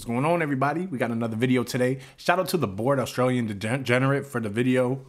What's going on, everybody? We got another video today. Shout out to the board Australian Degenerate for the video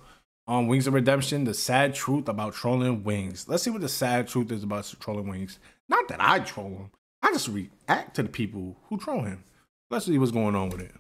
on Wings of Redemption, the sad truth about trolling wings. Let's see what the sad truth is about trolling wings. Not that I troll him. I just react to the people who troll him. Let's see what's going on with it.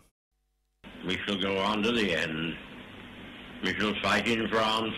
We shall go on to the end. We shall fight in France.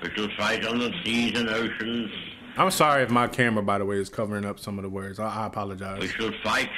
We shall fight on the seas and oceans. I'm sorry if my camera, by the way, is covering up some of the words. I, I apologize. We shall fight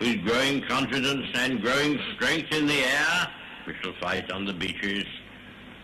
with growing confidence and growing strength in the air. We shall fight on the beaches.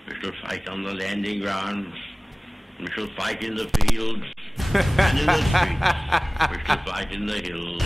We shall fight on the landing grounds. We shall fight in the fields and in the streets. We shall fight in the hills.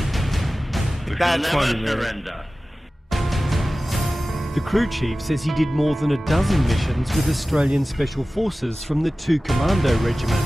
We That's shall never funny, man. surrender. The crew chief says he did more than a dozen missions with Australian Special Forces from the 2 Commando Regiment.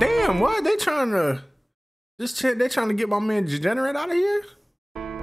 Damn, what? They trying to this ch- they trying to get my man Degenerate out of here?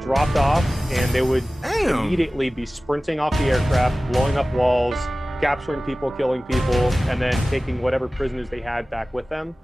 dropped off, and they would Damn. immediately be sprinting off the aircraft, blowing up walls, capturing people, killing people, and then taking whatever prisoners they had back with them.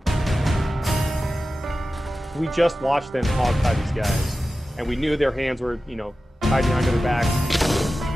We just watched them hog tie these guys, and we knew their hands were, you know, tied behind their back.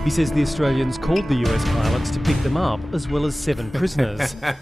He says the Australians called the US pilots to pick them up, as well as seven prisoners. the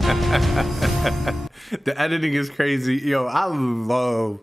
editing is crazy. Yo, I love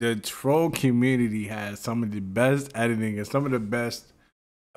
the troll community has some of the best editing and some of the best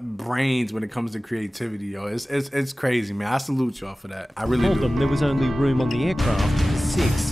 brains when it comes to creativity, yo. It's it's it's crazy, man. I salute y'all for that. I really told do. them there was only room on the aircraft for six.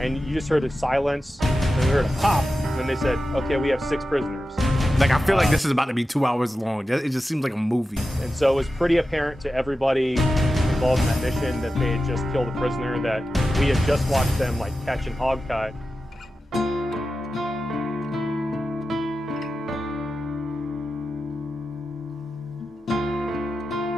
And you just heard a silence, and we heard a pop, and then they said, okay, we have six prisoners. Like I feel like this is about to be two hours long. It just seems like a movie. And so it was pretty apparent to everybody involved in that mission that they had just killed a prisoner, that we had just watched them like catch and hog tie.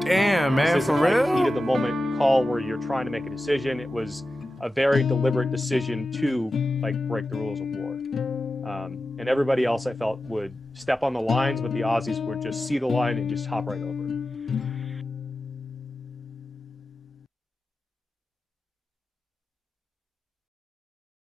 Damn, man, This for like real. heat of the moment call where you're trying to make a decision. It was a very deliberate decision to like break the rules of war. Um, and everybody else I felt would step on the lines, but the Aussies would just see the line and just hop right over. it.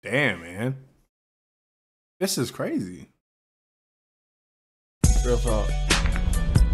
Damn, man. This is crazy. Real talk.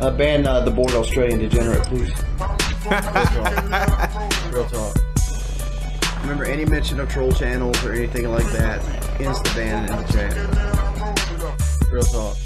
Uh, ban uh, the board Australian degenerate, please. Real talk. Real talk. Remember any mention of troll channels or anything like that, insta ban in the chat. Real talk.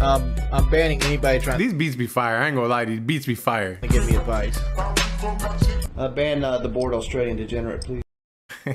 Um, I'm banning anybody trying These beats be fire. I ain't gonna lie, these beats be fire. give me advice. Uh, ban uh, the board Australian degenerate, please.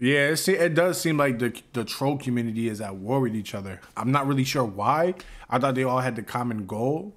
Yeah, it, se- it does seem like the the troll community is at war with each other. I'm not really sure why. I thought they all had the common goal,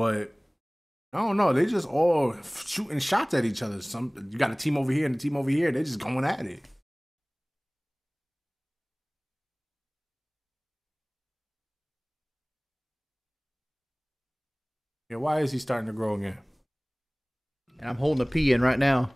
but I don't know. They just all shooting shots at each other. Some you got a team over here and a team over here. They're just going at it. Yeah, why is he starting to grow again? And I'm holding a pee in right now.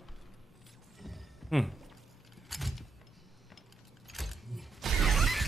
Hmm.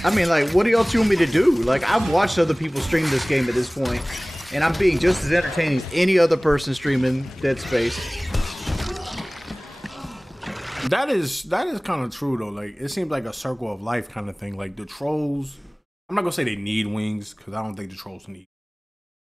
I mean, like, what do y'all want me to do? Like, I've watched other people stream this game at this point, and I'm being just as entertaining as any other person streaming Dead Space. That is that is kind of true though. Like it seems like a circle of life kind of thing. Like the trolls, I'm not gonna say they need wings because I don't think the trolls need.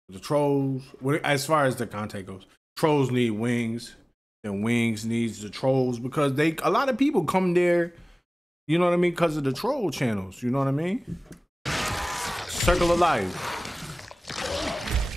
The trolls, as far as the content goes, trolls need wings, and wings needs the trolls because they a lot of people come there. You know what I mean? Because of the troll channels. You know what I mean? Circle of life.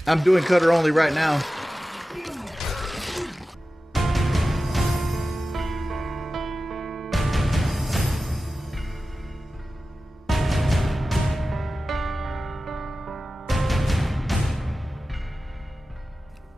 I'm doing cutter only right now.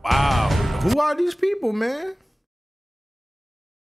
Wow, who are these people, man?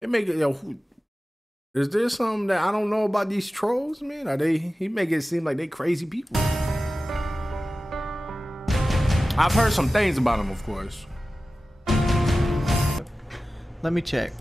They make it. Yo, who, is there something that I don't know about these trolls, man? Are they? He make it seem like they crazy people. I've heard some things about them, of course. Let me check.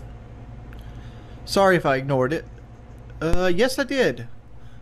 Sorry if I ignored it. Uh, yes, I did.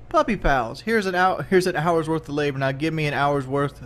Puppy pals, here's an hour. Here's an hour's worth of labor. Now give me an hour's worth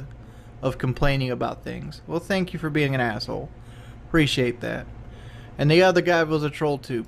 of complaining about things. Well, thank you for being an asshole. Appreciate that. And the other guy was a troll too.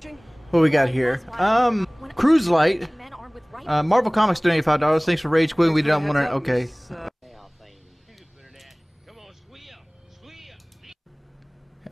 What we got here? Um, Cruise Light. Uh, Marvel Comics donated five dollars. Thanks for Rage Queen. We don't want to. Okay.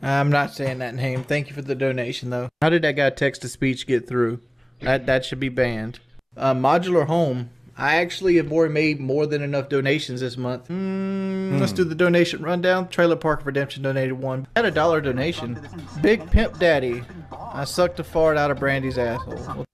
I'm not saying that name. Thank you for the donation, though. How did that guy text to speech get through? That that should be banned. Uh, modular home. I actually have already made more than enough donations this month. Mm, Let's do the donation rundown. Trailer Park Redemption donated one. Had a dollar donation. Big Pimp Daddy. I sucked a fart out of Brandy's asshole.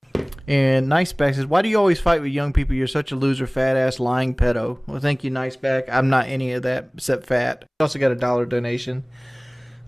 And Nice Back says, Why do you always fight with young people? You're such a loser, fat ass, lying pedo. Well, thank you, Nice Back. I'm not any of that except fat. Also got a dollar donation.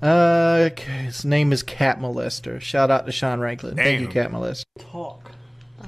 Uh, okay, his name is Cat Molester. Shout out to Sean Ranklin. Thank you, Cat Molester. Talk.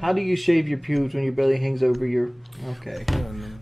How do you shave your pubes when your belly hangs over your? Okay.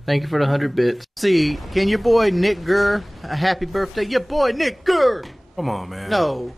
Thank you for the hundred bits. See, can your boy Nick Gurr a happy birthday? Your boy Nick Gurr. Come on, man. No,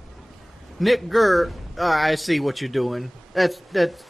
Nick Gurr. Uh, I see what you're doing. That's that's.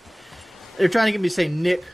They're trying to get me to say Nick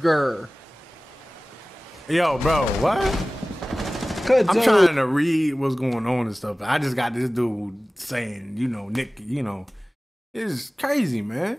Gurr. Yo, bro, what? I'm so- trying to read what's going on and stuff. I just got this dude saying, you know, Nick, you know, it's crazy, man.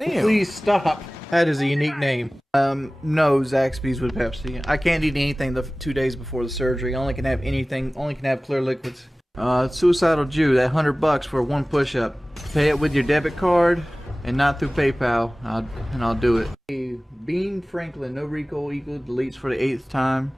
Damn. Please stop. That is a unique name. Um, no, Zaxby's with Pepsi. I can't eat anything the two days before the surgery. I only can have anything. Only can have clear liquids. Uh, suicidal Jew. That hundred bucks for one push-up. Pay it with your debit card and not through PayPal. I'll, and I'll do it. Hey, Bean Franklin. No recall equal deletes for the eighth time.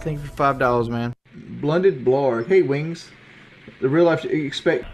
Thank you for five dollars, man. Blended Blarg. Hey, Wings. The real life expect.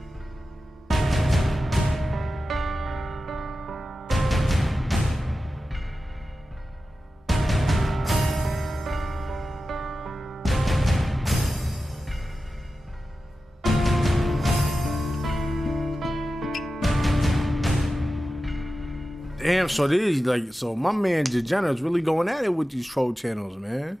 Damn, so these like so my man Degenerate's really going at it with these troll channels, man.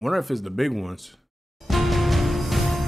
Wonder if it's the big ones.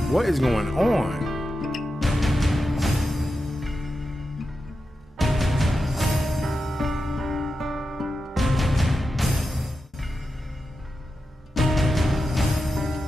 What is going on?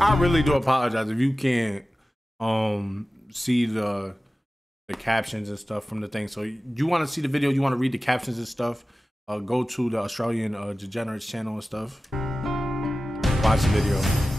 I really do apologize if you can't um see the the captions and stuff from the thing. So you want to see the video, you want to read the captions and stuff, uh, go to the Australian uh, Degenerates channel and stuff. Watch the video.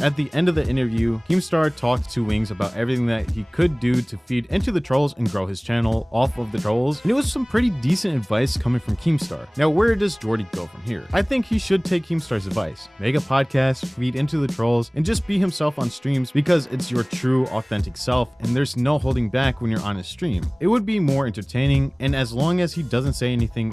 At the end of the interview, Keemstar talked to Wings about everything that he could do to feed into the trolls and grow his channel off of the trolls, and it was some pretty decent advice coming from Keemstar. Now, where does Jordy go from here? I think he should take Keemstar's advice, make a podcast, feed into the trolls, and just be himself on streams because it's your true, authentic self, and there's no holding back when you're on a stream. It would be more entertaining, and as long as he doesn't say anything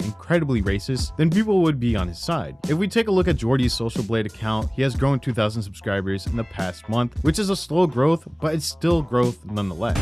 incredibly racist, then people would be on his side. If we take a look at Jordy's Social Blade account, he has grown 2,000 subscribers in the past month, which is a slow growth, but it's still growth nonetheless.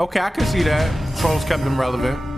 Okay, I can see that. Trolls kept them relevant.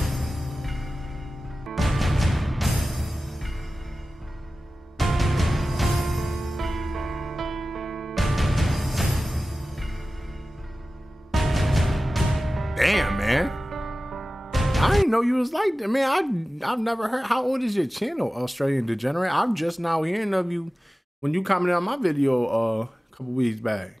Know you was like that, man. I I've never heard. How old is your channel, Australian Degenerate? I'm just now hearing of you when you commented on my video uh, a couple weeks back.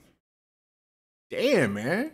Damn, man.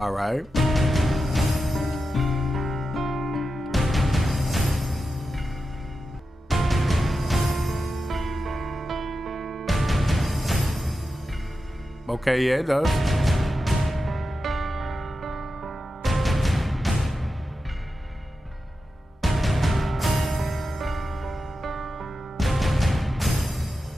All right. Okay, yeah, it does.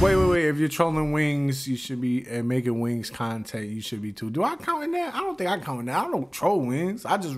Wait, wait, wait. If you're trolling wings, you should be and making wings content. You should be too. Do I count in that? I don't think I count in that. I don't troll wings. I just,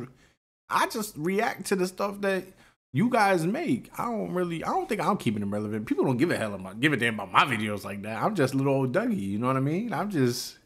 I just react to the stuff that you guys make. I don't really. I don't think I'm keeping them relevant. People don't give a hell about give a damn about my videos like that. I'm just little old Dougie. You know what I mean? I'm just,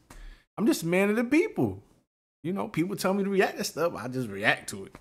I'm just man of the people. You know, people tell me to react to stuff. I just react to it.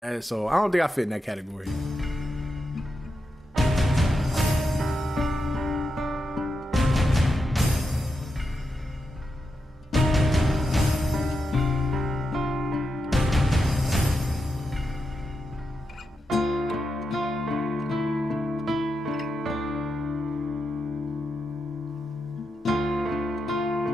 And so I don't think I fit in that category.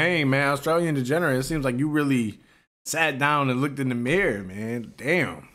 Dang, man, Australian degenerate. It seems like you really sat down and looked in the mirror, man. Damn.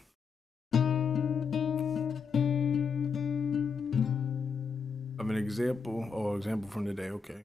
Of an example or example from the day. Okay.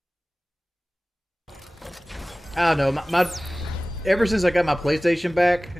I don't know. My, my ever since I got my PlayStation back,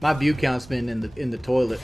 my view count's been in the in the toilet.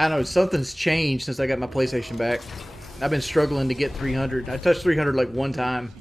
I don't know. Something's changed since I got my PlayStation back. I've been struggling to get 300. I touched 300 like one time.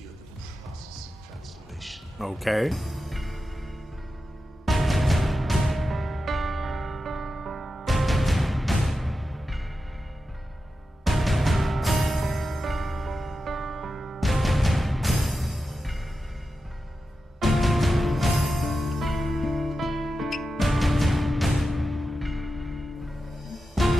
Okay.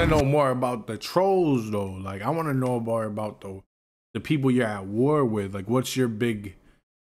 Want to know more about the trolls though. Like I want to know more about the the people you're at war with. Like what's your big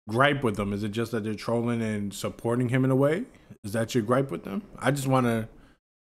gripe with them? Is it just that they're trolling and supporting him in a way? Is that your gripe with them? I just want to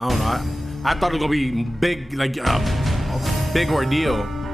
I don't know. I, I thought it was to be big like um, a big ordeal.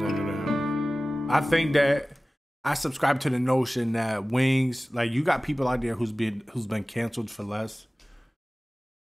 Internet. I think that I subscribe to the notion that wings, like you got people out there who's been who's been canceled for less.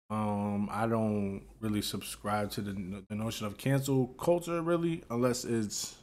Um, I don't really subscribe to the the notion of cancel culture really, unless it's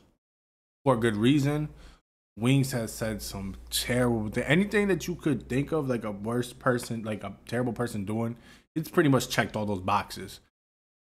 for a good reason. Wings has said some terrible thing. Anything that you could think of, like a worst person, like a terrible person doing, it's pretty much checked all those boxes.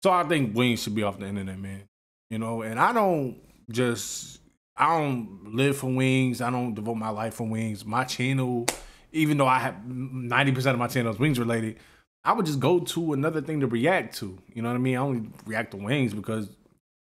So I think Wings should be off the internet, man. You know, and I don't just I don't live for wings. I don't devote my life for wings. My channel, even though I have ninety percent of my channel is wings related, I would just go to another thing to react to. You know what I mean? I only react to wings because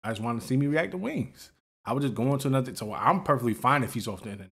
I just want to see me react to wings. I would just go into another. Thing so I'm perfectly fine if he's off the internet.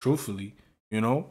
Truthfully, you know.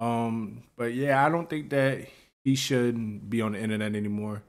Um, but yeah, I don't think that he shouldn't be on the internet anymore.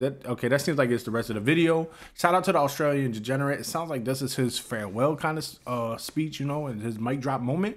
That okay, that seems like it's the rest of the video. Shout out to the Australian degenerate. It sounds like this is his farewell kind of uh speech, you know, and his mic drop moment.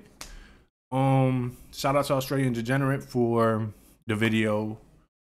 Um, shout out to Australian degenerate for the video.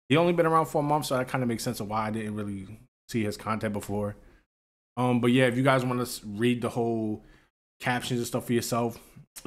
He only been around for a month, so that kind of makes sense of why I didn't really see his content before. Um, but yeah, if you guys want to read the whole captions and stuff for yourself,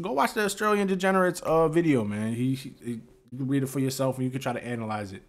go watch the Australian degenerates uh video, man. He, he you can read it for yourself and you can try to analyze it.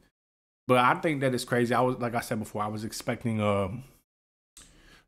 But I think that is crazy. I was like I said before, I was expecting uh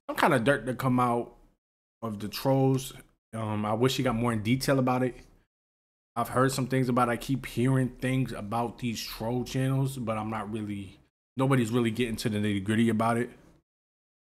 some kind of dirt to come out of the trolls. Um, I wish he got more in detail about it. I've heard some things about. I keep hearing things about these troll channels, but I'm not really. Nobody's really getting to the nitty gritty about it.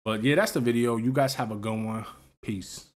But yeah, that's the video. You guys have a good one. Peace.